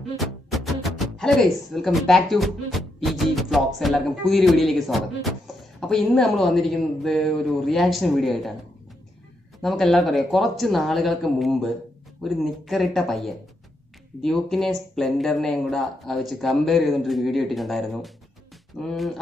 Hello guys welcome back to P G vlogs എല്ലാവർക്കും പുതിയൊരു വീഡിയോയിലേക്ക് സ്വാഗതം. അപ്പോൾ ഇന്ന് നമ്മൾ വന്നിരിക്കുന്നത് ഒരു റിയാക്ഷൻ വീഡിയോ ആയിട്ടാണ്. നമുക്ക് എല്ലാവർക്കും അറിയാം കുറച്ച് നാളുകൾക്ക് മുമ്പ് ഒരു നിക്കറിട്ട പയ്യൻ ഡ്യൂക്കിനെ സ്പ്ലെൻഡറിനെയും കൂടെ വെച്ച് കമ്പയർ ചെയ്തുകൊണ്ടൊരു വീഡിയോ ഇട്ടിട്ടുണ്ടായിരുന്നു.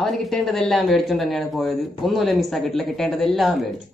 അവന് കിട്ടേണ്ടതെല്ലാം മേടിച്ചുകൊണ്ട് തന്നെയാണ് പോയത്. ഒന്നുമില്ല മിസ്സാക്കിയിട്ടില്ല കിട്ടേണ്ടതെല്ലാം മേടിച്ചു.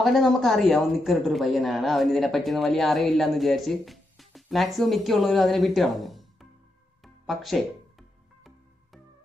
അവനെ നമുക്കറിയാം അവൻ നിക്കറിട്ടൊരു പയ്യനാണ്. അവൻ ഇതിനെ പറ്റിയൊന്നും വലിയ അറിവില്ല എന്ന് വിചാരിച്ച് മാക്സിമം മിക്കുള്ളവരും അതിനെ വിട്ട് കളഞ്ഞു. പക്ഷേ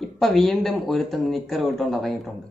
ഇപ്പൊ വീണ്ടും ഒരുത്തൻ നിക്കർ വിട്ടുകൊണ്ട് ഇറങ്ങിയിട്ടുണ്ട്.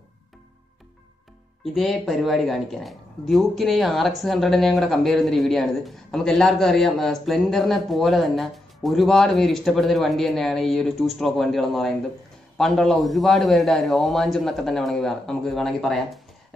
ഇതേ പരിപാടി കാണിക്കാനായിട്ട് ഡ്യൂക്കിനെയും ആർ എക്സ് ഹൺഡ്രഡിനെയും കൂടെ കമ്പയർ ചെയ്യുന്നൊരു വീഡിയോ ആണിത് നമുക്ക് എല്ലാവർക്കും അറിയാം സ്പ്ലെൻഡറിനെ പോലെ തന്നെ ഒരുപാട് പേര് ഇഷ്ടപ്പെടുന്ന ഒരു വണ്ടി തന്നെയാണ് ഈ ഒരു ടു സ്ട്രോക്ക് വണ്ടികളെന്ന് പറയുന്നത്. പണ്ടുള്ള ഒരുപാട് പേരുടെ രോമാഞ്ചം എന്നൊക്കെ തന്നെ വേണമെങ്കിൽ നമുക്ക് വേണമെങ്കിൽ പറയാം.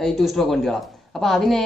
ഈ ടു സ്ട്രോക്ക് വണ്ടികളാണ്. അപ്പോൾ അതിനെ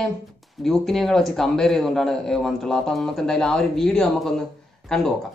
ഡ്യൂക്കിനെയും വെച്ച് കമ്പയർ ചെയ്തുകൊണ്ടാണ് വന്നിട്ടുള്ളത്. അപ്പം നമുക്ക് എന്തായാലും ആ ഒരു വീഡിയോ നമുക്കൊന്ന് കണ്ടു നോക്കാം.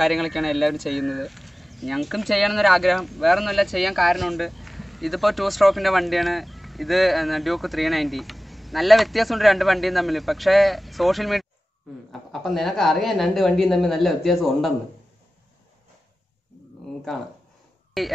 കാര്യങ്ങളൊക്കെയാണ് എല്ലാവരും ചെയ്യുന്നത്. ഞങ്ങൾക്കും ചെയ്യണമെന്നൊരു ആഗ്രഹം. വേറെ ഒന്നുമില്ല ചെയ്യാൻ കാരണമുണ്ട്. ഇതിപ്പോൾ ടു സ്ട്രോക്കിന്റെ വണ്ടിയാണ്. ഇത് ഡ്യൂക്ക് ത്രീ നയന്റി നല്ല വ്യത്യാസമുണ്ട് രണ്ട് വണ്ടിയും തമ്മിൽ. പക്ഷേ സോഷ്യൽ മീഡിയ അപ്പൊ അപ്പം നിനക്ക് അറിയാം രണ്ട് വണ്ടിയും തമ്മിൽ നല്ല വ്യത്യാസം ഉണ്ടെന്ന് കാണാം.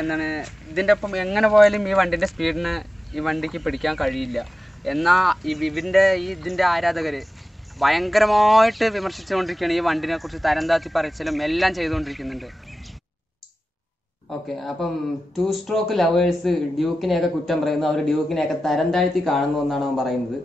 എന്താണ് ഇതിന്റെ ഒപ്പം എങ്ങനെ പോയാലും ഈ വണ്ടിന്റെ സ്പീഡിന് ഈ വണ്ടിക്ക് പിടിക്കാൻ കഴിയില്ല. എന്നാൽ ഈ വിവിന്റെ ഈ ഇതിന്റെ ആരാധകർ ഭയങ്കരമായിട്ട് വിമർശിച്ചുകൊണ്ടിരിക്കുകയാണ് ഈ വണ്ടിനെ കുറിച്ച് തരം താത്തി പറച്ചിലും എല്ലാം ചെയ്തുകൊണ്ടിരിക്കുന്നുണ്ട്. ഓക്കെ അപ്പം ടു സ്ട്രോക്ക് ലവേഴ്സ് ഡ്യൂക്കിനെയൊക്കെ കുറ്റം പറയുന്നു. അവർ ഡ്യൂക്കിനെയൊക്കെ തരം താഴ്ത്തി കാണുന്നു എന്നാണ് അവൻ പറയുന്നത്.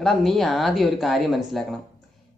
എടാ നീ ആദ്യം ഒരു കാര്യം മനസ്സിലാക്കണം.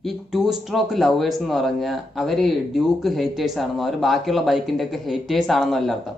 ഈ ടു സ്ട്രോക്ക് ലവേഴ്സ് എന്ന് പറഞ്ഞാൽ അവർ ഡ്യൂക്ക് ഹേറ്റേഴ്സ് ആണെന്നോ അവർ ബാക്കിയുള്ള ബൈക്കിന്റെ ഒക്കെ ഹേറ്റേഴ്സ് ആണെന്നോ അല്ല അർത്ഥം.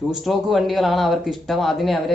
ടു സ്ട്രോക്ക് വണ്ടികളാണ് അവർക്ക് ഇഷ്ടം. അതിനെ അവർ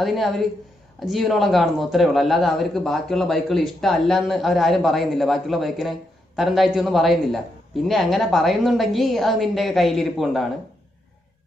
അതിനെ അവർ ജീവനോളം കാണുന്നു അത്രേ ഉള്ളൂ. അല്ലാതെ അവർക്ക് ബാക്കിയുള്ള ബൈക്കുകൾ ഇഷ്ടമല്ല എന്ന് അവരാരും പറയുന്നില്ല. ബാക്കിയുള്ള ബൈക്കിനെ തരം താഴ്ത്തിയൊന്നും പറയുന്നില്ല. പിന്നെ അങ്ങനെ പറയുന്നുണ്ടെങ്കിൽ അത് നിന്റെ കയ്യിലിരിപ്പ് കൊണ്ടാണ്.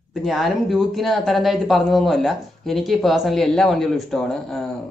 ഇപ്പം ഞാനും ഡ്യൂക്കിനെ തരം താഴ്ത്തി പറഞ്ഞതൊന്നുമല്ല. എനിക്ക് പേഴ്സണലി എല്ലാ വണ്ടികളും ഇഷ്ടമാണ്.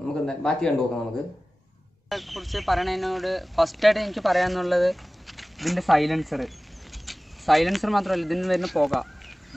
നമുക്ക് ബാക്കി കണ്ടു നോക്കാം നമുക്ക്. കുറിച്ച് പറയണതിനോട് ഫസ്റ്റായിട്ട് എനിക്ക് പറയാനുള്ളത് ഇതിന്റെ സൈലൻസർ സൈലൻസർ മാത്രമല്ല ഇതിൽ നിന്ന് വരുന്ന പുക.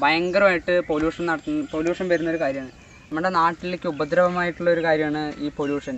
ഭയങ്കരമായിട്ട് പൊല്യൂഷൻ നടത്തുന്ന പൊല്യൂഷൻ വരുന്നൊരു കാര്യമാണ്. നമ്മുടെ നാട്ടിലേക്ക് ഉപദ്രവമായിട്ടുള്ള ഒരു കാര്യമാണ് ഈ പൊല്യൂഷൻ.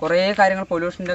കുറേ കാര്യങ്ങൾ പൊല്യൂഷന്റെ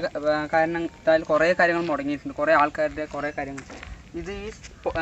കാരണത്താൽ കുറേ കാര്യങ്ങൾ മുടങ്ങിയിട്ടുണ്ട്. കുറേ ആൾക്കാരുടെ കുറേ കാര്യങ്ങൾ. ഇത് ഈ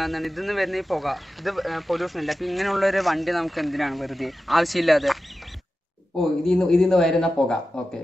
എന്താണ് ഇതിൽ നിന്ന് വരുന്ന ഈ പുക ഇത് പൊല്യൂഷൻ ഇല്ല അപ്പം ഇങ്ങനെയുള്ള ഒരു വണ്ടി നമുക്ക് എന്തിനാണ് വെറുതെ? ആവശ്യമില്ലാതെ. ഓ ഇതിൽ നിന്ന് ഇതിൽ നിന്ന് വരുന്ന പുക. ഓക്കെ.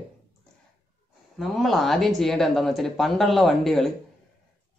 നമ്മൾ ആദ്യം ചെയ്യേണ്ടത് എന്താണെന്ന് വെച്ചാൽ പണ്ടുള്ള വണ്ടികൾ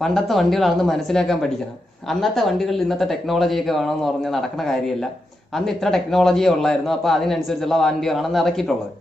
പണ്ടത്തെ വണ്ടികളാണെന്ന് മനസ്സിലാക്കാൻ പഠിക്കണം. അന്നത്തെ വണ്ടികളിൽ ഇന്നത്തെ ടെക്നോളജിയൊക്കെ വേണമെന്ന് പറഞ്ഞാൽ നടക്കുന്ന കാര്യമല്ല. അന്ന് ഇത്ര ടെക്നോളജിയേ ഉള്ളായിരുന്നു. അപ്പോൾ അതിനനുസരിച്ചുള്ള വണ്ടികളാണ് അന്ന് ഇറക്കിയിട്ടുള്ളത്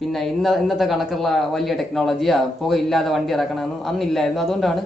പിന്നെ ഇന്ന ഇന്നത്തെ കണക്കുള്ള വലിയ ടെക്നോളജിയാ പുക ഇല്ലാതെ വണ്ടി ഇറക്കണമെന്നും അന്നില്ലായിരുന്നു. അതുകൊണ്ടാണ്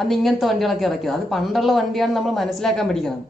അന്ന് ഇങ്ങനത്തെ വണ്ടികളൊക്കെ ഇറക്കിയത്. അത് പണ്ടുള്ള വണ്ടിയാണ് നമ്മൾ മനസ്സിലാക്കാൻ പഠിക്കണം.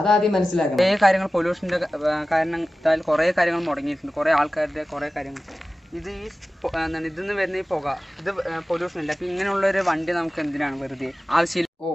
അതാദ്യം മനസ്സിലാക്കണം. കാര്യങ്ങൾ പൊല്യൂഷന്റെ കാരണത്താൽ കുറേ കാര്യങ്ങൾ മുടങ്ങിയിട്ടുണ്ട്. കുറേ ആൾക്കാരുടെ കുറേ കാര്യങ്ങൾ. ഇത് ഈ എന്താണ് ഇതിൽ നിന്ന് വരുന്ന ഈ പുക ഇത് പൊല്യൂഷൻ ഇല്ല അപ്പം ഇങ്ങനെയുള്ള ഒരു വണ്ടി നമുക്ക് എന്തിനാണ് വെറുതെ? ആവശ്യമില്ല. ഓ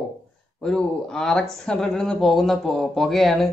ഒരു ആർ എക്സ് ഹൺഡ്രഡിൽ നിന്ന് പോകുന്ന പുകയാണ്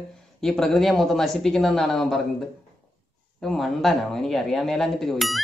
ഈ പ്രകൃതിയെ മൊത്തം നശിപ്പിക്കുന്നതെന്നാണ് അവൻ പറഞ്ഞത്. ഇത് മണ്ടനാണോ? എനിക്ക് അറിയാൻ മേലാഞ്ഞിട്ട് ചോദിച്ചു.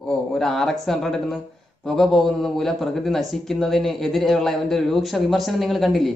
ഓ ഒരു ആർ എക്സ് ഹൺഡ്രഡിൽ നിന്ന് പുക പോകുന്നത് മൂലം പ്രകൃതി നശിക്കുന്നതിന് എതിരെയുള്ള അവന്റെ രൂക്ഷ വിമർശനം നിങ്ങൾ കണ്ടില്ലേ?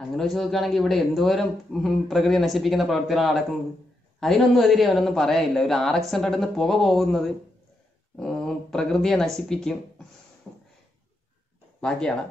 അങ്ങനെ വെച്ച് നോക്കുകയാണെങ്കിൽ ഇവിടെ എന്തോരം പ്രകൃതി നശിപ്പിക്കുന്ന പ്രവർത്തികളാണ് നടക്കുന്നത്. അതിനൊന്നും എതിരെ അവനൊന്നും പറയാനില്ല. ഒരു ആർ എക്സ് ഹൺഡ്രഡിൽ നിന്ന് പുക പോകുന്നത് പ്രകൃതിയെ നശിപ്പിക്കും. ബാക്കിയാണ്.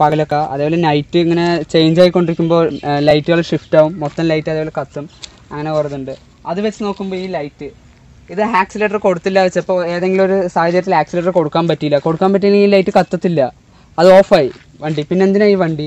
പകലൊക്കെ അതേപോലെ നൈറ്റ് ഇങ്ങനെ ചേഞ്ച് ആയിക്കൊണ്ടിരിക്കുമ്പോൾ ലൈറ്റുകൾ ഷിഫ്റ്റ് ആവും. മൊത്തം ലൈറ്റ് അതേപോലെ കത്തും. അങ്ങനെ കുറതുണ്ട് അത് വെച്ച് നോക്കുമ്പോൾ ഈ ലൈറ്റ് ഇത് ആക്സിലേറ്റർ കൊടുത്തില്ല വെച്ചപ്പോൾ ഏതെങ്കിലും ഒരു സാഹചര്യത്തിൽ ആക്സിലേറ്റർ കൊടുക്കാൻ പറ്റിയില്ല. കൊടുക്കാൻ പറ്റിയില്ലെങ്കിൽ ഈ ലൈറ്റ് കത്തത്തില്ല. അത് ഓഫായി വണ്ടി. പിന്നെ എന്തിനാ ഈ വണ്ടി?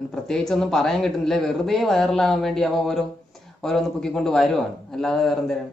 പ്രത്യേകിച്ചൊന്നും പറയാൻ കിട്ടുന്നില്ല. വെറുതെ വൈറലാകാൻ വേണ്ടി അവ ഓരോ ഓരോന്ന് പൊക്കിക്കൊണ്ട് വരുവാണ്. അല്ലാതെ വേറെ എന്തിനാണ്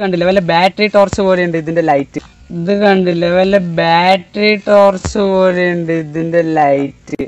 കണ്ടില്ല വല്ല ബാറ്ററി ടോർച്ച് പോലെയുണ്ട് ഇതിന്റെ ലൈറ്റ്. ഇത് കണ്ടില്ല വല്ല ബാറ്ററി ടോർച്ച് പോലെയുണ്ട് ഇതിന്റെ ലൈറ്റ്.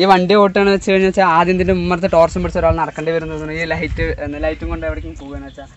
ഈ വണ്ടി ഓട്ടാന്ന് വെച്ച് കഴിഞ്ഞാൽ വെച്ചാൽ ആദ്യം ഇതിന്റെ മുമ്പത്തെ ടോർച്ചും പിടിച്ച ഒരാൾ നടക്കേണ്ടി വരുന്നത് ഈ ലൈറ്റ് ലൈറ്റും കൊണ്ട് എവിടേക്കും പോകുകയെന്ന് വെച്ചാൽ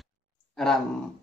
എടാ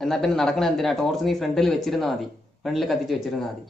എന്നാ പിന്നെ നടക്കണ എന്തിനാ? ടോർച്ച് നീ ഫ്രണ്ടിൽ വെച്ചിരുന്നാ മതി. ഫ്രണ്ടിൽ കത്തിച്ച് വെച്ചിരുന്നാ മതി.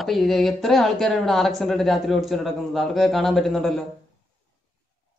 അപ്പൊ എത്ര ആൾക്കാരാണ് ഇവിടെ ആർ എക്സ് ഹൺഡ്രഡ് രാത്രി ഓടിച്ചു നടക്കുന്നത് അവർക്ക് കാണാൻ പറ്റുന്നുണ്ടല്ലോ.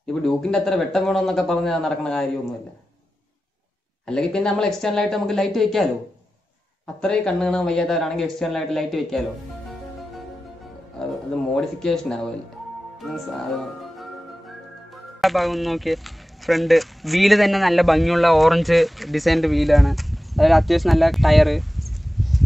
ഇപ്പൊ ഡ്യൂക്കിന്റെ അത്ര വെട്ടം വേണമെന്നൊക്കെ പറഞ്ഞാൽ നടക്കുന്ന കാര്യമൊന്നുമില്ല. അല്ലെങ്കിൽ പിന്നെ നമ്മൾ എക്സ്റ്റേണൽ ആയിട്ട് നമുക്ക് ലൈറ്റ് വെക്കാലോ. അത്രയും കണ്ണ് കാണാൻ വയ്യാത്തവരാണെങ്കിൽ എക്സ്റ്റേണൽ ആയിട്ട് ലൈറ്റ് വെക്കാലോ. അത് മോഡിഫിക്കേഷൻ ആവുമല്ലേ. Means അത് ആ ഭാഗം നോക്കിയേ. ഫ്രണ്ട് വീൽ തന്നെ നല്ല ഭംഗിയുള്ള ഓറഞ്ച് ഡിസൈൻഡ് വീലാണ് അതായത് അത്യാവശ്യം നല്ല ടയർ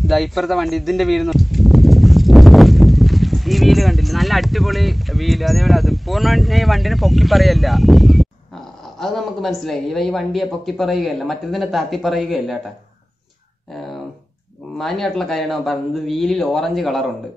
ഇതാ ഇപ്പുറത്തെ വണ്ടി ഇതിന്റെ വീൽ വീൽ കണ്ടില്ല? നല്ല അടിപൊളി വീൽ അതേപോലെ അത്. പൂർണ ഈ വണ്ടിനെ പൊക്കി പറയല്ല. അത് നമുക്ക് മനസ്സിലായി. ഈ വണ്ടിയെ പൊക്കി പറയുകയല്ല. മറ്റേതിനെ താത്തി പറയുകയല്ല കേട്ടാ. മാന്യമായിട്ടുള്ള കാര്യമാണ് പറഞ്ഞത്. വീലിൽ ഓറഞ്ച് കളറുണ്ട്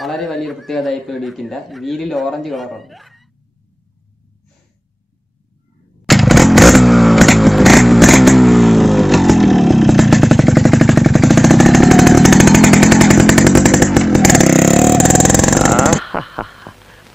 വളരെ വലിയൊരു പ്രത്യേകത ഇപ്പോൾ ഇടിക്കിന്റെ വീലിൽ ഓറഞ്ച് കളറുണ്ട്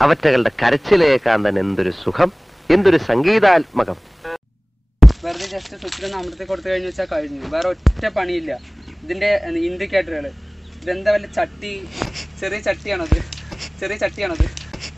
അവറ്റകളുടെ കരച്ചിലേക്കാൻ തന്നെ എന്തൊരു സുഖം എന്തൊരു സംഗീതാത്മകം. വെറുതെ ജസ്റ്റ് സ്വിച്ചിലൊന്ന് അമർത്തി കൊടുത്തു കഴിഞ്ഞു വെച്ചാൽ കഴിഞ്ഞു. വേറെ ഒറ്റ പണിയില്ല. ഇതിന്റെ ഇൻഡിക്കേറ്ററുകൾ ഇതെന്താ വല്ല ചട്ടി? ചെറിയ ചട്ടിയാണത്. ചെറിയ ചട്ടിയാണത്.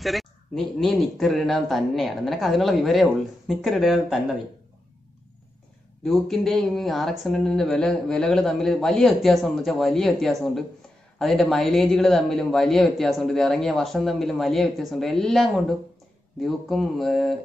ചെറിയ നീ നീ നിക്കറിടാൻ തന്നെയാണ്. നിനക്ക് അതിനുള്ള വിവരേ ഉള്ളൂ. നിക്കറിടാൻ തന്നെ നീ. ഡ്യൂക്കിന്റെയും ആർ എക്സ് ഹൺഡ്രഡിന്റെ വില വിലകൾ തമ്മിൽ വലിയ വ്യത്യാസം എന്ന് വെച്ചാൽ വലിയ വ്യത്യാസമുണ്ട്. അതിന്റെ മൈലേജുകൾ തമ്മിലും വലിയ വ്യത്യാസമുണ്ട്. ഇത് ഇറങ്ങിയ വർഷം തമ്മിലും വലിയ വ്യത്യാസമുണ്ട്. എല്ലാം കൊണ്ടും ഡ്യൂക്കും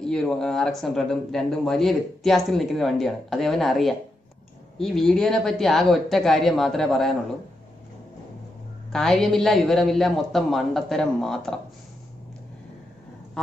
ഈ ഒരു ആർ എക്സ് ഹൺഡ്രഡും രണ്ടും വലിയ വ്യത്യാസത്തിൽ നിൽക്കുന്ന വണ്ടിയാണ്. അത് അവൻ അറിയാം. ഈ വീഡിയോനെ പറ്റി ആകെ ഒറ്റ കാര്യം മാത്രമേ പറയാനുള്ളൂ. കാര്യമില്ല വിവരമില്ല മൊത്തം മണ്ടത്തരം മാത്രം.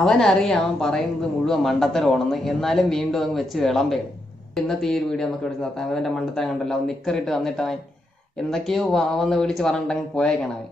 അവനറിയാം അവൻ പറയുന്നത് മുഴുവൻ മണ്ടത്തരമാണെന്ന്. എന്നാലും വീണ്ടും അങ്ങ് വെച്ച് വിളമ്പേണ് ഇന്നത്തെ ഈ ഒരു വീഡിയോ നമുക്ക് ഇവിടെ നിർത്താം. അവന്റെ മണ്ടത്തരം കണ്ടല്ലോ. അവൻ നിക്കറിട്ട് വന്നിട്ട് അവൻ എന്തൊക്കെയോ വന്ന് വിളിച്ച് പറഞ്ഞിട്ടങ്ങ് പോയേക്കാണ് അവൻ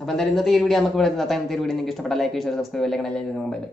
അപ്പോൾ എന്തായാലും ഇന്നത്തെ ഈ വീഡിയോ നമുക്ക് ഇവിടെ നിർത്താം ഇന്നത്തെ വീഡിയോ നിങ്ങൾക്ക് ഇഷ്ടപ്പെട്ട ലൈക്ക് ഷെയർ സബ്സ്ക്രൈബ് എല്ലാം ബൈ ബൈ